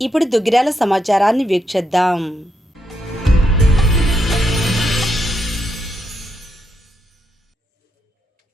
ఇప్పుడు దుగ్గిరాల సమాచారాన్ని వీక్షిద్దాం.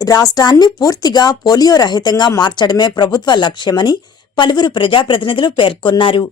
రాష్ట్రాన్ని పూర్తిగా పోలియో రహితంగా మార్చడమే ప్రభుత్వ లక్ష్యమని పలువురు ప్రజాప్రతినిధులు పేర్కొన్నారు.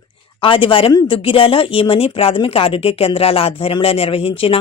ఆదివారం దుగ్గిరాల ఈమని ప్రాథమిక ఆరోగ్య కేంద్రాల ఆధ్వర్యంలో నిర్వహించిన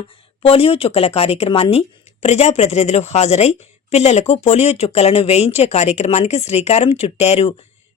పోలియో చుక్కల కార్యక్రమాన్ని ప్రజాప్రతినిధులు హాజరై పిల్లలకు పోలియో చుక్కలను వేయించే కార్యక్రమానికి శ్రీకారం చుట్టారు.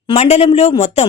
మండలంలో మొత్తం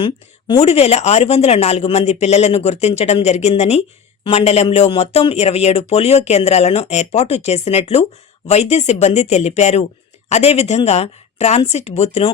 మూడు వేల ఆరు వందల నాలుగు మంది పిల్లలను గుర్తించడం జరిగిందని మండలంలో మొత్తం ఇరవై ఏడు పోలియో కేంద్రాలను ఏర్పాటు చేసినట్లు వైద్య సిబ్బంది తెలిపారు. అదేవిధంగా ట్రాన్సిట్ బూత్ను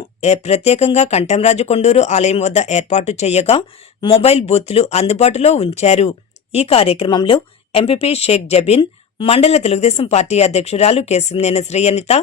ప్రత్యేకంగా కంఠంరాజు కొండూరు ఆలయం వద్ద ఏర్పాటు చేయగా మొబైల్ బూత్లు అందుబాటులో ఉంచారు. ఈ కార్యక్రమంలో ఎంపీపీ షేక్ జబీన్ మండల తెలుగుదేశం పార్టీ అధ్యక్షురాలు కేశంనేని శ్రీయనిత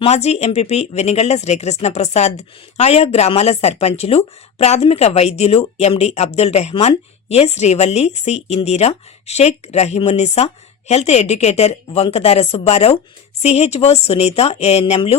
మాజీ ఎంపీపీ వెనిగళ్ళ శ్రీకృష్ణ ప్రసాద్ ఆయా గ్రామాల సర్పంచులు ప్రాథమిక వైద్యులు MD Abdul Rehman A Srivalli C. Indira Shaik Rahimunnisa health educator Vankadara Subbarao CHO Sunitha ఏఎన్ఎంలు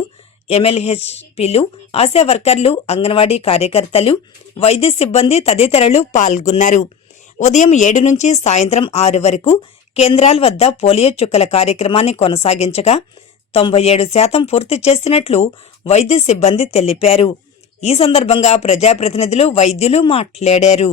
ఎమ్మెల్యేహెచ్పిలు ఆశా వర్కర్లు అంగన్వాడీ కార్యకర్తలు వైద్య సిబ్బంది తదితరులు పాల్గొన్నారు. ఉదయం ఏడు నుంచి సాయంత్రం ఆరు వరకు కేంద్రాల వద్ద పోలియో చుక్కల కార్యక్రమాన్ని కొనసాగించగా తొంభై ఏడు శాతం పూర్తి చేసినట్లు వైద్య సిబ్బంది తెలిపారు. ఈ సందర్భంగా ప్రజాప్రతినిధులు వైద్యులు మాట్లాడారు.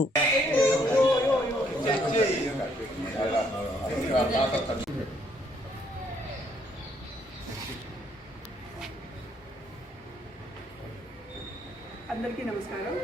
అందరికీ నమస్కారం.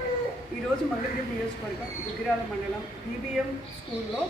ఈరోజు మంగళగిరి నియోజకవర్గం దుగ్గిరాల మండలం బీబీఎం స్కూల్లో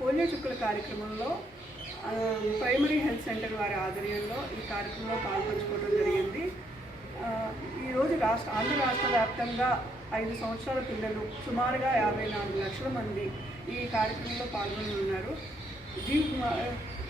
పోలియో చుక్కల కార్యక్రమంలో ప్రైమరీ హెల్త్ సెంటర్ వారి ఆధ్వర్యంలో ఈ కార్యక్రమంలో పాల్పంచుకోవడం జరిగింది. ఈరోజు రాష్ట్ర ఆంధ్ర రాష్ట్ర వ్యాప్తంగా ఐదు సంవత్సరాల పిల్లలు సుమారుగా యాభై నాలుగు లక్షల మంది ఈ కార్యక్రమంలో పాల్గొని ఉన్నారు. జీ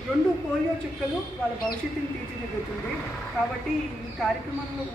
రెండు పోలియో చుక్కలు వాళ్ళ భవిష్యత్తుని తీర్చిదిద్దుతుంది. కాబట్టి ఈ కార్యక్రమంలో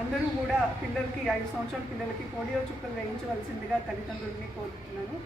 అందరూ కూడా పిల్లలకి ఐదు సంవత్సరాల పిల్లలకి పోలియో చుక్కలు వేయించవలసిందిగా తల్లిదండ్రులని కోరుతున్నాను.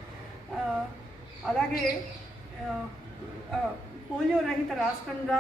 అలాగే పోలియో రహిత రాష్ట్రంగా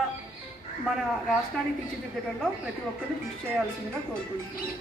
మన రాష్ట్రాన్ని తీర్చిదిద్దడంలో ప్రతి ఒక్కరూ కృషి చేయాల్సిందిగా కోరుకుంటున్నాను.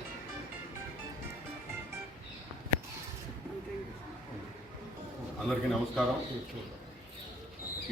అందరికీ నమస్కారం.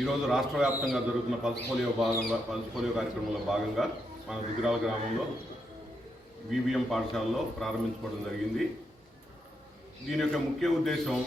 ఈరోజు రాష్ట్ర వ్యాప్తంగా జరుగుతున్న పల్స్ పోలియో భాగంగా పల్స్ పోలియో కార్యక్రమంలో భాగంగా మన రుద్రాల గ్రామంలో బీబీఎం పాఠశాలలో ప్రారంభించుకోవడం జరిగింది. దీని యొక్క ముఖ్య ఉద్దేశం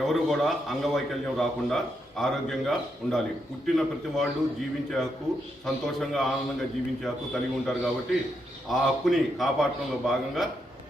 ఎవరు కూడా అంగవైకల్యం రాకుండా ఆరోగ్యంగా ఉండాలి. పుట్టిన ప్రతి వాళ్ళు జీవించే హక్కు సంతోషంగా ఆనందంగా జీవించే హక్కు కలిగి ఉంటారు కాబట్టి ఆ హక్కుని కాపాడటంలో భాగంగా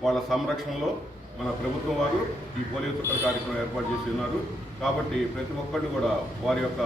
వాళ్ళ సంరక్షణలో మన ప్రభుత్వం వారు ఈ పోలియో చుక్కల కార్యక్రమం ఏర్పాటు చేసి ఉన్నారు. కాబట్టి ప్రతి ఒక్కరిని కూడా వారి యొక్క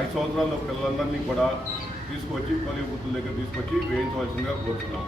ఐదు సంవత్సరాల్లో పిల్లలందరినీ కూడా తీసుకొచ్చి పోలియో బుద్ధుల దగ్గర తీసుకొచ్చి వేయించవలసిందిగా కోరుతున్నాం.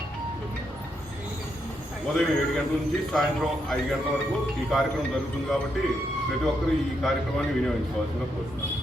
ఉదయం ఏడు గంటల నుంచి సాయంత్రం ఐదు గంటల వరకు ఈ కార్యక్రమం జరుగుతుంది కాబట్టి ప్రతి ఒక్కరూ ఈ కార్యక్రమాన్ని వినియోగించుకోవాల్సిన కోరుతున్నాను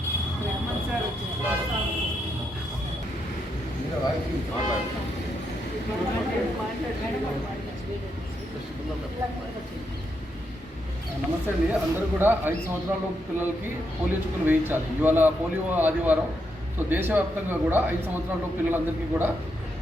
నమస్తే అండి. అందరూ కూడా ఐదు సంవత్సరాల పిల్లలకి పోలియో చుక్కలు వేయించాలి. ఇవాళ పోలియో ఆదివారం. సో దేశవ్యాప్తంగా కూడా ఐదు సంవత్సరాల పిల్లలందరికీ కూడా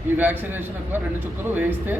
ఈ వ్యాక్సినేషన్ యొక్క రెండు చుక్కలు వేయిస్తే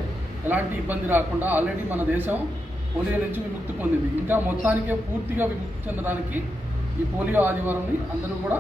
ఎలాంటి ఇబ్బంది రాకుండా ఆల్రెడీ మన దేశం పోలియో నుంచి విముక్తి పొందింది. ఇంకా మొత్తానికే పూర్తిగా విముక్తి చెందడానికి ఈ పోలియో ఆదివారంని అందరూ కూడా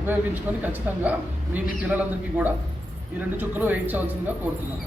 ఉపయోగించుకొని ఖచ్చితంగా మీ మీ పిల్లలందరికీ కూడా ఈ రెండు చుక్కలు వేయించవలసిందిగా కోరుతున్నాను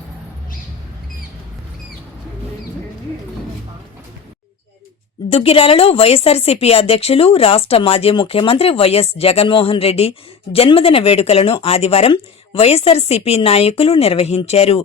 దుగ్గిరాలలో వైఎస్ఆర్సీపీ అధ్యక్షులు రాష్ట్ర మాజీ ముఖ్యమంత్రి వైఎస్ జగన్మోహన్ రెడ్డి జన్మదిన వేడుకలను ఆదివారం వైఎస్ఆర్సీపీ నాయకులు నిర్వహించారు.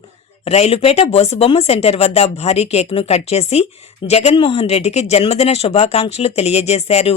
రైలుపేట బోసుబొమ్మ సెంటర్ వద్ద భారీ కేక్ను కట్ చేసి జగన్మోహన్ రెడ్డికి జన్మదిన శుభాకాంక్షలు తెలియజేశారు.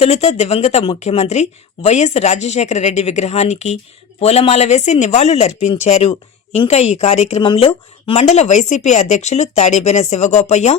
తొలుత దివంగత ముఖ్యమంత్రి వైఎస్ రాజశేఖర రెడ్డి విగ్రహానికి పూలమాల వేసి నివాళులర్పించారు. ఇంకా ఈ కార్యక్రమంలో మండల వైసీపీ అధ్యక్షులు తాడేబెన శివగోపయ్య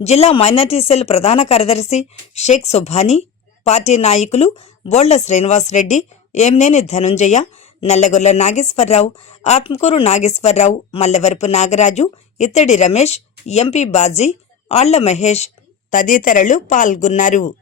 జిల్లా మైనార్టీ సెల్ ప్రధాన కార్యదర్శి షేక్ సుభాని పార్టీ నాయకులు బోళ్ళ శ్రీనివాసరెడ్డి ఏమ్నేని ధనుంజయ నల్లగొల్ల నాగేశ్వరరావు ఆత్మకూరు నాగేశ్వరరావు మల్లవరపు నాగరాజు ఇత్తడి రమేష్ ఎంపీ బాజీ ఆళ్ళ మహేష్ తదితరులు పాల్గొన్నారు.